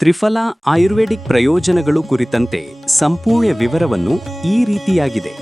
ತ್ರಿಫಲ ಆಯುರ್ವೇದಿಕ್ ಪ್ರಯೋಜನಗಳು ಕುರಿತಂತೆ ಸಂಪೂರ್ಣ ವಿವರವನ್ನು ಈ ರೀತಿಯಾಗಿದೆ.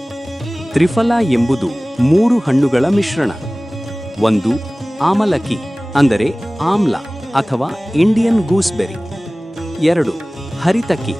ತ್ರಿಫಲ ಎಂಬುದು ಮೂರು ಹಣ್ಣುಗಳ ಮಿಶ್ರಣ. ಒಂದು ಆಮಲಕಿ, ಅಂದರೆ ಆಮ್ಲ ಅಥವಾ ಇಂಡಿಯನ್ ಗೂಸ್ಬೆರಿ. ಎರಡು ಹರಿತಕಿ,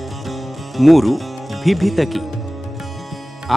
ಮೂರು ಭಿಭಿತಕಿ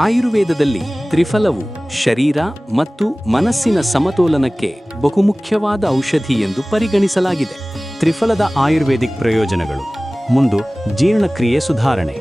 ಆಯುರ್ವೇದದಲ್ಲಿ ತ್ರಿಫಲವು ಶರೀರ ಮತ್ತು ಮನಸ್ಸಿನ ಸಮತೋಲನಕ್ಕೆ ಬಹುಮುಖ್ಯವಾದ ಔಷಧಿ ಎಂದು ಪರಿಗಣಿಸಲಾಗಿದೆ. ತ್ರಿಫಲದ ಆಯುರ್ವೇದಿಕ್ ಪ್ರಯೋಜನಗಳು. ಮುಂದು, ಜೀರ್ಣಕ್ರಿಯೆ ಸುಧಾರಣೆ.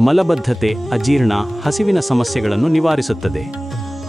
ಮಲಬದ್ಧತೆ, ಅಜೀರ್ಣ, ಹಸಿವಿನ ಸಮಸ್ಯೆಗಳನ್ನು ನಿವಾರಿಸುತ್ತದೆ.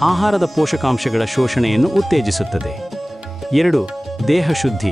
ಆಹಾರದ ಪೋಷಕಾಂಶಗಳ ಶೋಷಣೆಯನ್ನು ಉತ್ತೇಜಿಸುತ್ತದೆ. ಎರಡು, ದೇಹ ಶುದ್ಧಿ.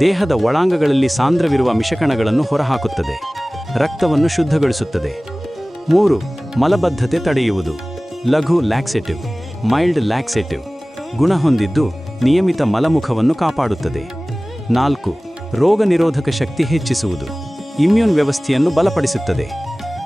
ದೇಹದ ಒಳಾಂಗಗಳಲ್ಲಿ ಸಾಂದ್ರವಿರುವ ಮಿಶಕಣಗಳನ್ನು ಹೊರಹಾಕುತ್ತದೆ. ರಕ್ತವನ್ನು ಶುದ್ಧಗೊಳಿಸುತ್ತದೆ. ಮೂರು, ಮಲಬದ್ಧತೆ ತಡೆಯುವುದು. ಲಘು ಲ್ಯಾಕ್ಸೆಟಿವ್, ಮೈಲ್ಡ್ ಲ್ಯಾಕ್ಸೆಟಿವ್. ಗುಣ ಹೊಂದಿದ್ದು ನಿಯಮಿತ ಮಲಮುಖವನ್ನು ಕಾಪಾಡುತ್ತದೆ. ನಾಲ್ಕು ರೋಗ ನಿರೋಧಕ ಶಕ್ತಿ ಹೆಚ್ಚಿಸುವುದು ಇಮ್ಯೂನ್ ವ್ಯವಸ್ಥೆಯನ್ನು ಬಲಪಡಿಸುತ್ತದೆ.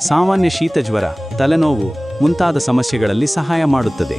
ಸಾಮಾನ್ಯ ಶೀತಜ್ವರ ತಲೆನೋವು ಮುಂತಾದ ಸಮಸ್ಯೆಗಳಲ್ಲಿ ಸಹಾಯ ಮಾಡುತ್ತದೆ.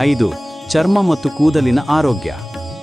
ಐದು, ಚರ್ಮ ಮತ್ತು ಕೂದಲಿನ ಆರೋಗ್ಯ.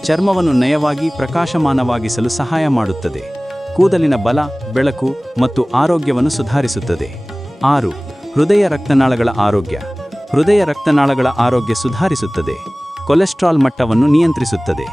ಚರ್ಮವನ್ನು ನಯವಾಗಿ, ಪ್ರಕಾಶಮಾನವಾಗಿಸಲು ಸಹಾಯ ಮಾಡುತ್ತದೆ. ಕೂದಲಿನ ಬಲ, ಬೆಳಕು ಮತ್ತು ಆರೋಗ್ಯವನ್ನು ಸುಧಾರಿಸುತ್ತದೆ. ಆರು, ಹೃದಯ ರಕ್ತನಾಳಗಳ ಆರೋಗ್ಯ. ಹೃದಯ ರಕ್ತನಾಳಗಳ ಆರೋಗ್ಯ ಸುಧಾರಿಸುತ್ತದೆ. ಕೊಲೆಸ್ಟ್ರಾಲ್ ಮಟ್ಟವನ್ನು ನಿಯಂತ್ರಿಸುತ್ತದೆ.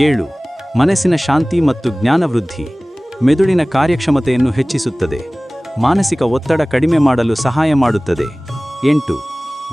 ಏಳು ಮನಸ್ಸಿನ ಶಾಂತಿ ಮತ್ತು ಜ್ಞಾನವೃದ್ಧಿ ಮೆದುಳಿನ ಕಾರ್ಯಕ್ಷಮತೆಯನ್ನು ಹೆಚ್ಚಿಸುತ್ತದೆ. ಮಾನಸಿಕ ಒತ್ತಡ ಕಡಿಮೆ ಮಾಡಲು ಸಹಾಯ ಮಾಡುತ್ತದೆ. ಎಂಟು,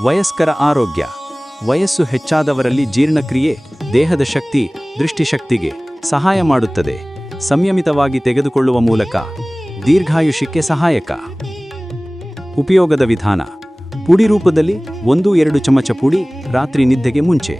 ವಯಸ್ಕರ ಆರೋಗ್ಯ ವಯಸ್ಸು ಹೆಚ್ಚಾದವರಲ್ಲಿ ಜೀರ್ಣಕ್ರಿಯೆ ದೇಹದ ಶಕ್ತಿ, ದೃಷ್ಟಿಶಕ್ತಿಗೆ ಸಹಾಯ ಮಾಡುತ್ತದೆ. ಸಂಯಮಿತವಾಗಿ ತೆಗೆದುಕೊಳ್ಳುವ ಮೂಲಕ ದೀರ್ಘಾಯುಷ್ಯಕ್ಕೆ ಸಹಾಯಕ. ಉಪಯೋಗದ ವಿಧಾನ ಪುಡಿ ರೂಪದಲ್ಲಿ ಒಂದು ಎರಡು ಚಮಚ ಪುಡಿ ರಾತ್ರಿ ನಿದ್ದೆಗೆ ಮುಂಚೆ.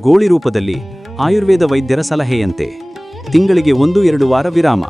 ಗೋಳಿ ರೂಪದಲ್ಲಿ ಆಯುರ್ವೇದ ವೈದ್ಯರ ಸಲಹೆಯಂತೆ. ತಿಂಗಳಿಗೆ ಒಂದು ಎರಡು ವಾರ ವಿರಾಮ.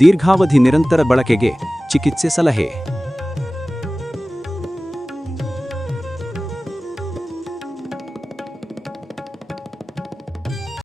ದೀರ್ಘಾವಧಿ ನಿರಂತರ ಬಳಕೆಗೆ ಚಿಕಿತ್ಸೆ ಸಲಹೆ.